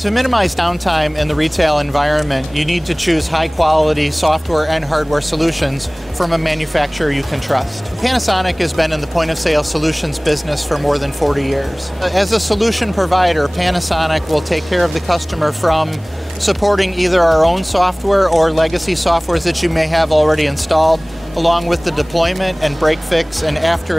To minimize downtime in the retail environment, you need to choose high quality software and hardware solutions from a manufacturer you can trust. Panasonic has been in the point of sale solutions business for more than 40 years. As a solution provider, Panasonic will take care of the customer from supporting either our own software or legacy softwares that you may have already installed along with the deployment and break fix and after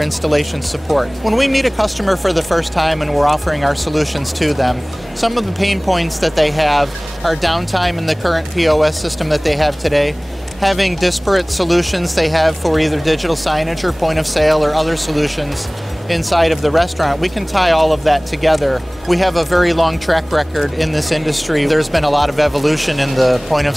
installation support. When we meet a customer for the first time and we're offering our solutions to them, some of the pain points that they have are downtime in the current POS system that they have today, having disparate solutions they have for either digital signage or point of sale or other solutions inside of the restaurant. We can tie all of that together. We have a very long track record in this industry. There's been a lot of evolution in the point of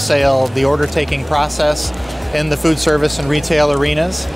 sale, the order taking process in the food service and retail arenas.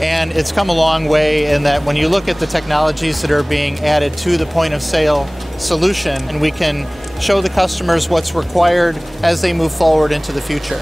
And it's come a long way in that when you look at the technologies that are being added to the point of sale solution, and we can show the customers what's required as they move forward into the future.